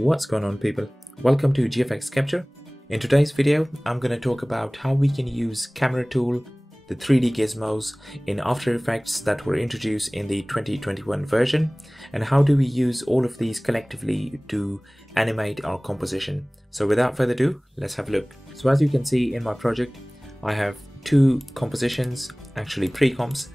What's going on people? Welcome to GFX Kapture. In today's video, I'm going to talk about how we can use camera tool, the 3D gizmos in After Effects that were introduced in the 2021 version, and how do we use all of these collectively to animate our composition. So without further ado, let's have a look. So as you can see in my project, I have two compositions, actually pre-comps,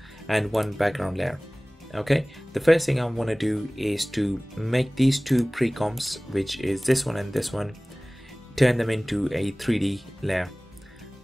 and one background layer okay the first thing I want to do is to make these two pre-comps which is this one and this one turn them into a 3d layer.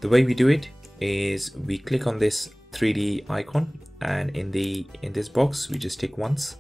The way we do it is we click on this 3d icon and in the in this box we just tick once.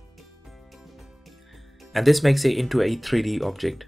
And this makes it into a 3d object.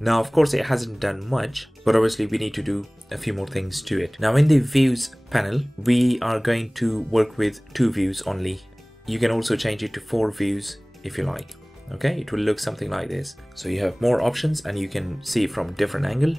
Now of course it hasn't done much but obviously we need to do a few more things to it. Now in the views panel we are going to work with two views only you can also change it to four views if you like. Okay, it will look something like this. So you have more options and you can see from different angle,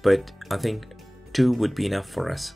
but I think two would be enough for us.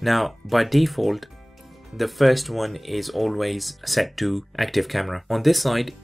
Now, by default, the first one is always set to active camera. On this side,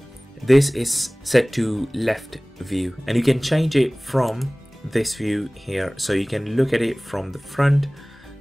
this is set to left view and you can change it from this view here. So you can look at it from the front,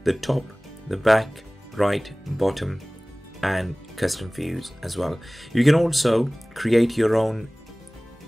the top, the back, right, bottom, and custom views as well. You can also create your own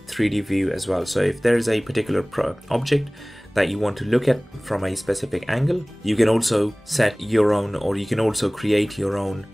3D view as well. So if there is a particular object that you want to look at from a specific angle, you can also set your own or you can also create your own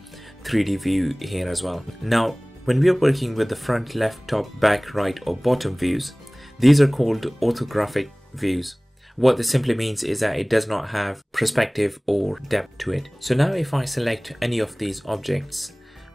3D view here as well. Now, when we are working with the front, left, top, back, right or bottom views, these are called orthographic views. What this simply means is that it does not have perspective or depth to it. So now if I select any of these objects,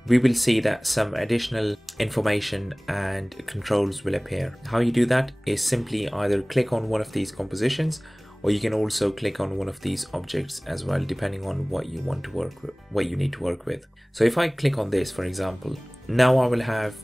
we will see that some additional information and controls will appear. How you do that is simply either click on one of these compositions or you can also click on one of these objects as well depending on what you want to work with, what you need to work with. So if I click on this for example, now I will have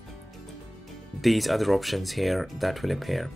these other options here that will appear.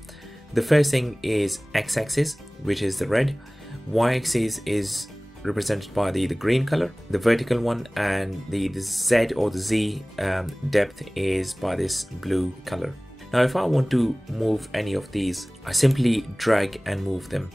The first thing is x-axis, which is the red. Y-axis is represented by the, the green color, the vertical one, and the, the Z or the Z um, depth is by this blue color. Now, if I want to move any of these, I simply drag and move them.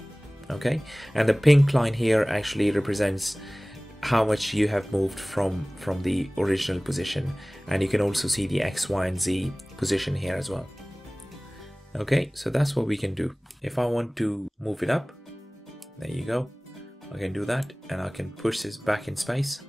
Okay, and the pink line here actually represents how much you have moved from from the original position and you can also see the x y and z position here as well Okay, so that's what we can do. If I want to move it up, there you go. I can do that and I can push this back in space.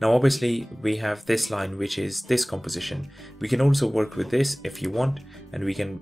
Now obviously we have this line which is this composition. We can also work with this if you want and we can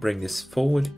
bring this forward.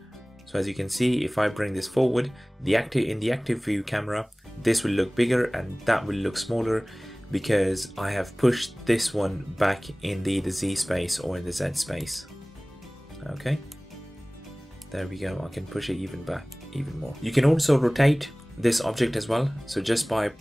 So as you can see if I bring this forward, the active in the active view camera this will look bigger and that will look smaller because I have pushed this one back in the, the Z space or in the Z space. Okay, there we go. I can push it even back even more. You can also rotate this object as well. So just by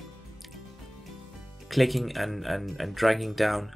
clicking and, and, and dragging down,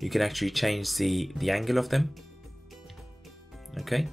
you can actually change the, the angle of them. Okay.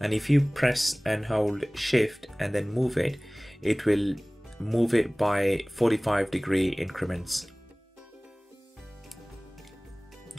And if you press and hold shift and then move it, it will move it by 45 degree increments.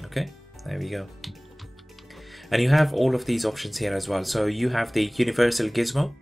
Okay, there we go. And you have all of these options here as well. So you have the universal gizmo,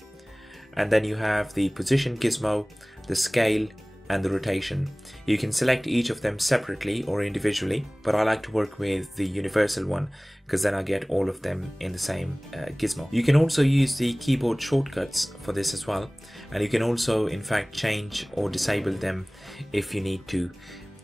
and then you have the position gizmo, the scale, and the rotation. You can select each of them separately or individually, but I like to work with the universal one because then I get all of them in the same uh, gizmo. You can also use the keyboard shortcuts for this as well, and you can also in fact change or disable them if you need to.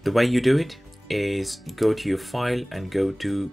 The way you do it is go to your file and go to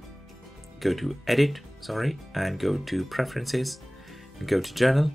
go to edit, sorry, and go to preferences, and go to general,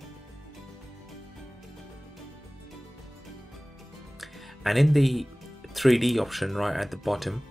and in the 3D option right at the bottom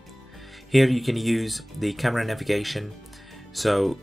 here you can use the camera navigation so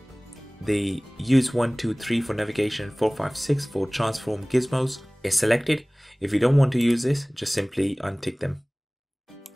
the use 1 2 3 for navigation 4 5 6 for transform gizmos. Is selected. If you don't want to use this just simply untick them.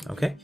Okay.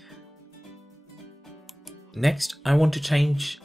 Next I want to change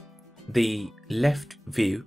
the left view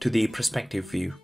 to the perspective view.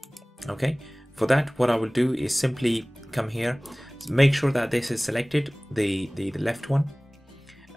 Okay. For that what I will do is simply come here. Make sure that this is selected the, the, the left one.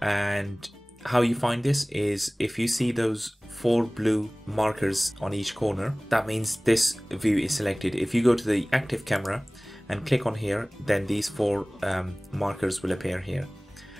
And how you find this is if you see those four blue markers on each corner, that means this view is selected. If you go to the active camera and click on here, then these four um, markers will appear here.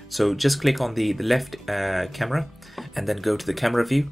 So just click on the, the left uh, camera and then go to the camera view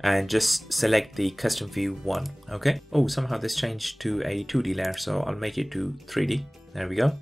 and just select the custom view one. Okay. Oh, somehow this changed to a 2D layer. So I'll make it to 3D. There we go.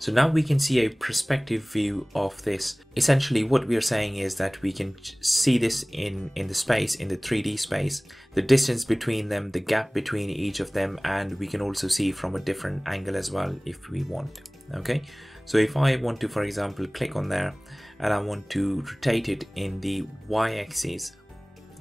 So now we can see a perspective view of this. Essentially what we are saying is that we can see this in, in the space, in the 3D space, the distance between them, the gap between each of them, and we can also see from a different angle as well if we want. Okay, so if I want to, for example, click on there and I want to rotate it in the y-axis,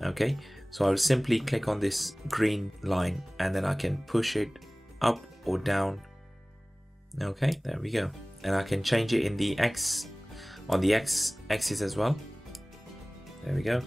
okay, so I'll simply click on this green line and then I can push it up or down okay there we go. And I can change it in the X on the X axis as well. There we go.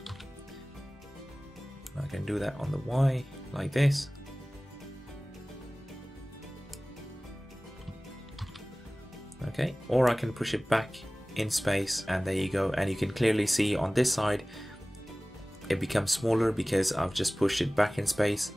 I can do that on the Y like this. Okay or I can push it back in space and there you go. And you can clearly see on this side it becomes smaller because I've just pushed it back in space.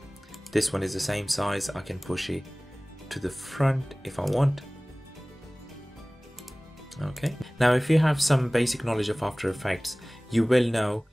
This one is the same size. I can push it to the front if I want. Okay, now if you have some basic knowledge of After Effects, you will know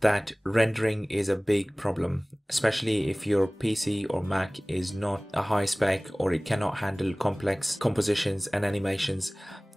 that rendering is a big problem, especially if your PC or Mac is not a high spec or it cannot handle complex compositions and animations.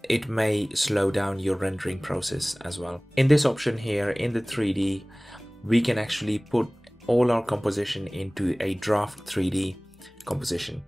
It may slow down your rendering process as well. In this option here, in the 3D, we can actually put all our composition into a draft 3D composition.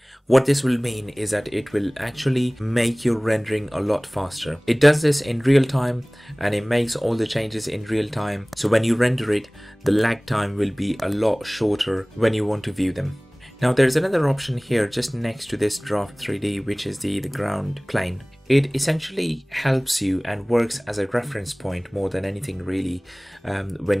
What this will mean is that it will actually make your rendering a lot faster. It does this in real time and it makes all the changes in real time. So when you render it, the lag time will be a lot shorter when you want to view them. Now there's another option here just next to this draft 3D which is the, the ground plane. It essentially helps you and works as a reference point more than anything really um, when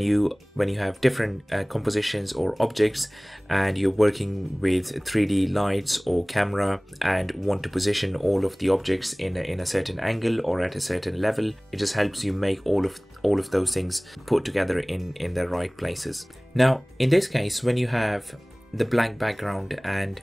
you when you have different uh, compositions or objects and you're working with 3D lights or camera and want to position all of the objects in a, in a certain angle or at a certain level it just helps you make all of all of those things put together in in the right places. Now in this case when you have the blank background and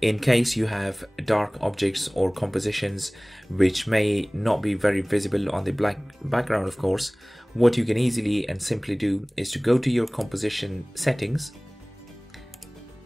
in case you have dark objects or compositions which may not be very visible on the black background of course what you can easily and simply do is to go to your composition settings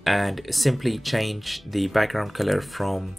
and simply change the background color from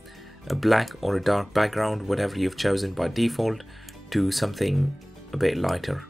a black or a dark background whatever you've chosen by default to something a bit lighter.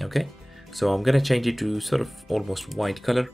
Okay? So I'm gonna change it to sort of almost white color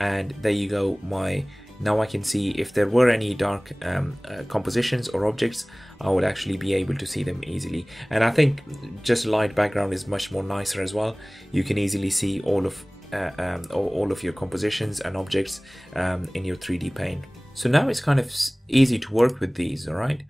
and there you go my now I can see if there were any dark um, uh, compositions or objects I would actually be able to see them easily. And I think just light background is much more nicer as well. You can easily see all of uh, um, all of your compositions and objects um, in your 3D pane so now it's kind of easy to work with these all right?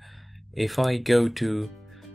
If I go to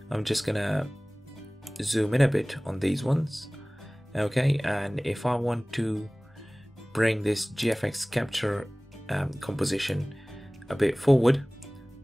I'm just gonna zoom in a bit on these ones. Okay and if I want to bring this GFX Kapture um, composition a bit forward,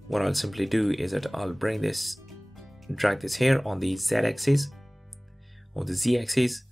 what I'll simply do is that I'll bring this, drag this here on the Z axis or the Z axis,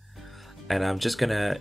and I'm just gonna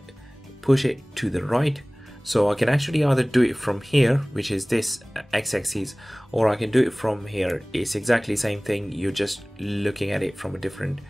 push it to the right. So I can actually either do it from here, which is this X axis, or I can do it from here. It's exactly the same thing. You're just looking at it from a different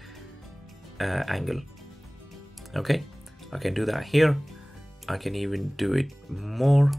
uh, angle. Okay, I can do that here I can even do it more.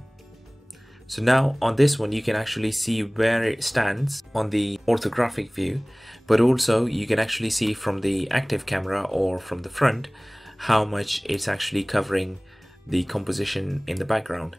So now on this one you can actually see where it stands on the orthographic view but also you can actually see from the active camera or from the front how much it's actually covering the composition in the background.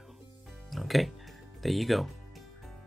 Okay there you go.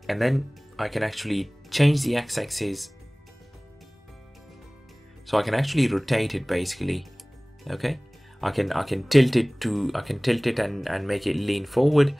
And then I can actually change the x-axis. So I can actually rotate it basically. Okay I can I can tilt it to I can tilt it and, and make it lean forward.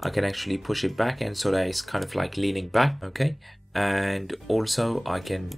I can actually push it back and so that it's kind of like leaning back okay? And also I can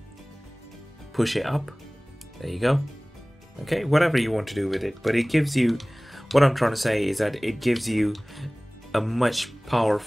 push it up. There you go. Okay whatever you want to do with it. But it gives you what I'm trying to say is that it gives you a much power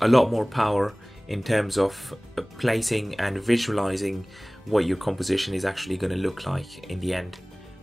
a lot more power in terms of placing and visualizing what your composition is actually going to look like in the end.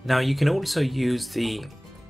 Now you can also use the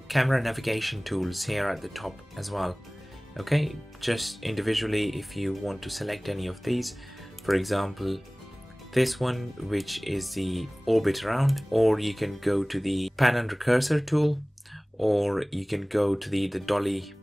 camera navigation tools here at the top as well. Okay, just individually if you want to select any of these, for example, this one which is the orbit around or you can go to the pan under cursor tool or you can go to the the dolly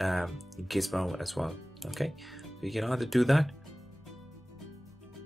um, gizmo as well okay so you can either do that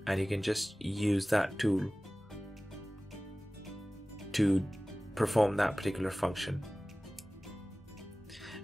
and you can just use that tool to perform that particular function.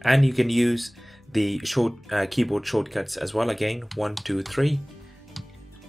And you can use the short uh, keyboard shortcuts as well. Again one two three.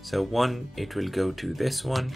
So one it will go to this one.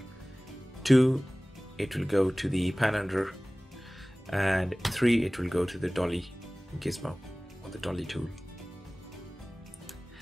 Two it will go to the pan under and three it will go to the dolly gizmo or the dolly tool.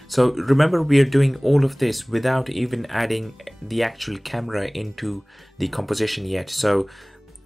So remember we are doing all of this without even adding the actual camera into the composition yet. So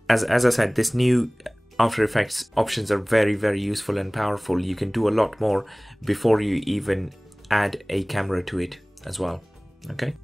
as, as I said this new after Effects options are very very useful and powerful. You can do a lot more before you even add a camera to it as well. Okay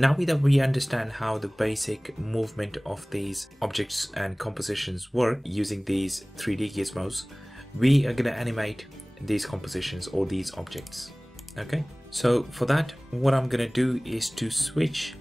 Now that we understand how the basic movement of these objects and compositions work using these 3D gizmos, we are going to animate these compositions or these objects. Okay, so for that, what I'm going to do is to switch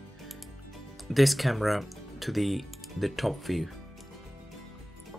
this camera to the, the top view.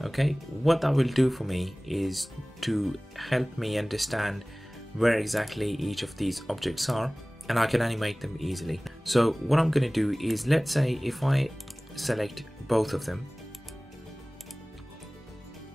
Okay, what that will do for me is to help me understand where exactly each of these objects are and I can animate them easily. So what I'm going to do is let's say if I select both of them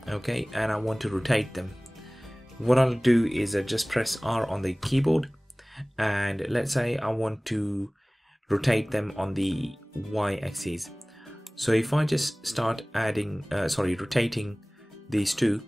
okay and I want to rotate them what I'll do is I just press R on the keyboard and let's say I want to rotate them on the Y axis so if I just start adding uh, sorry rotating these two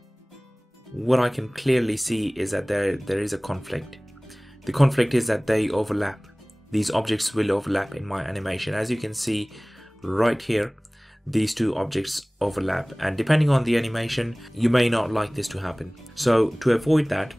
what I can clearly see is that there there is a conflict the conflict is that they overlap. These objects will overlap in my animation. As you can see right here, these two objects overlap and depending on the animation you may not like this to happen so to avoid that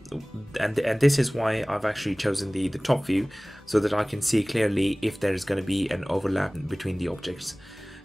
and, and this is why I've actually chosen the the top view so that I can see clearly if there is going to be an overlap between the objects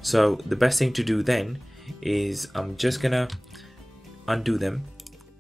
so the best thing to do then is I'm just gonna undo them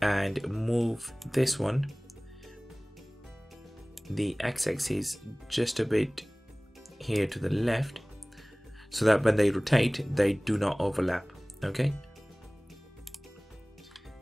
and move this one the x-axis just a bit here to the left so that when they rotate they do not overlap okay?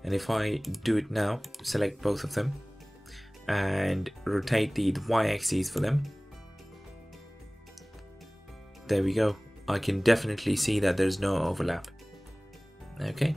And if I do it now select both of them and rotate the, the y-axis for them there we go. I can definitely see that there's no overlap okay?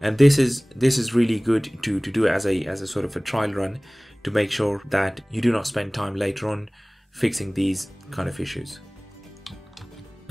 And this is this is really good to to do as a as a sort of a trial run to make sure that you do not spend time later on fixing these kind of issues.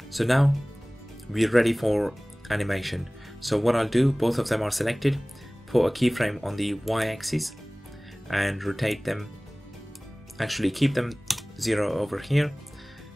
So now we're ready for animation. So what I'll do, both of them are selected, put a keyframe on the y-axis and rotate them, actually keep them zero over here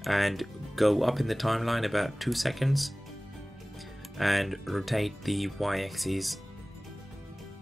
and go up in the timeline about two seconds and rotate the y-axis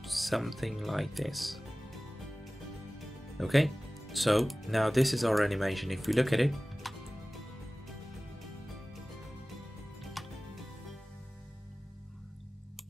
something like this. Okay, so now this is our animation. If we look at it,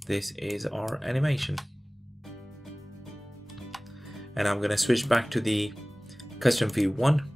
this is our animation. And I'm going to switch back to the custom view one.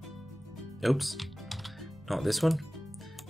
Oops, not this one.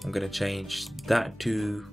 I'm going to change that to,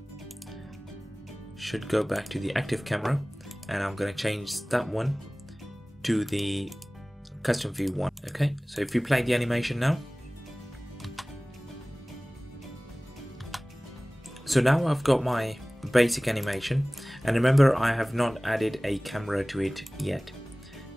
should go back to the active camera. And I'm going to change that one to the custom view one. Okay, so if you play the animation now. So now I've got my basic animation and remember I have not added a camera to it yet.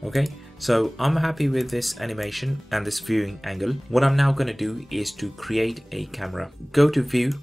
Okay, so I'm happy with this animation and this viewing angle. What I'm now going to do is to create a camera. Go to view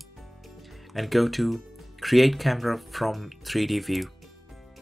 and go to create camera from 3D view.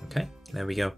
Okay, there we go.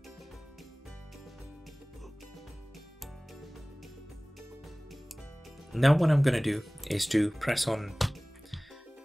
Now what I'm going to do is to press on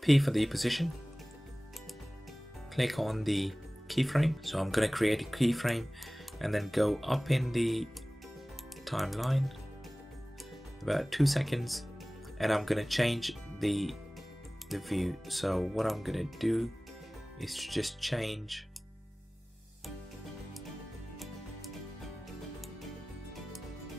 P for the position. Click on the keyframe. So I'm going to create a keyframe and then go up in the timeline about two seconds and I'm going to change the the view so what I'm going to do is to just change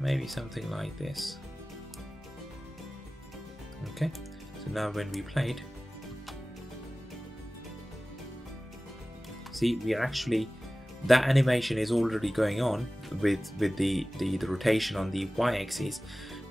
maybe something like this okay so now when we play it see we are actually that animation is already going on with with the, the the rotation on the y-axis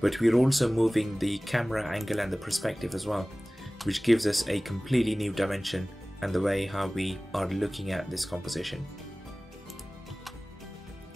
but we're also moving the camera angle and the perspective as well which gives us a completely new dimension and the way how we are looking at this composition.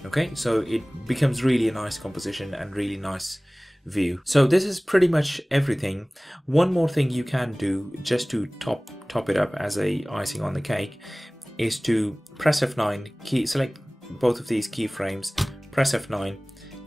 Okay so it becomes really a nice composition and really nice view. So this is pretty much everything. One more thing you can do just to top top it up as a icing on the cake is to press F9 key select both of these keyframes press F9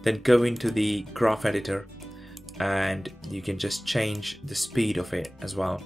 then go into the graph editor and you can just change the speed of it as well.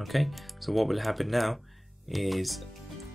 Okay so what will happen now is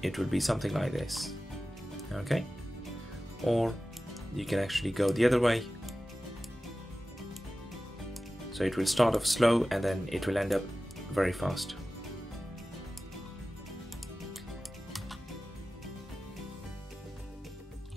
it will be something like this. Okay or you can actually go the other way so it will start off slow and then it will end up very fast.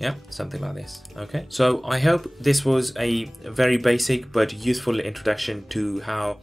Yeah something like this. Okay. So i hope this was a very basic but useful introduction to how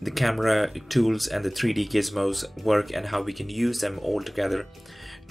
the camera tools and the 3d gizmos work and how we can use them all together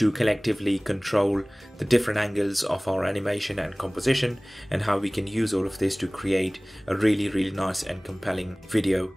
to collectively control the different angles of our animation and composition and how we can use all of this to create a really really nice and compelling video.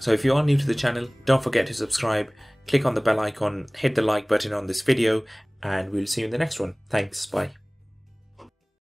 So if you are new to the channel don't forget to subscribe click on the bell icon hit the like button on this video and we'll see you in the next one. Thanks bye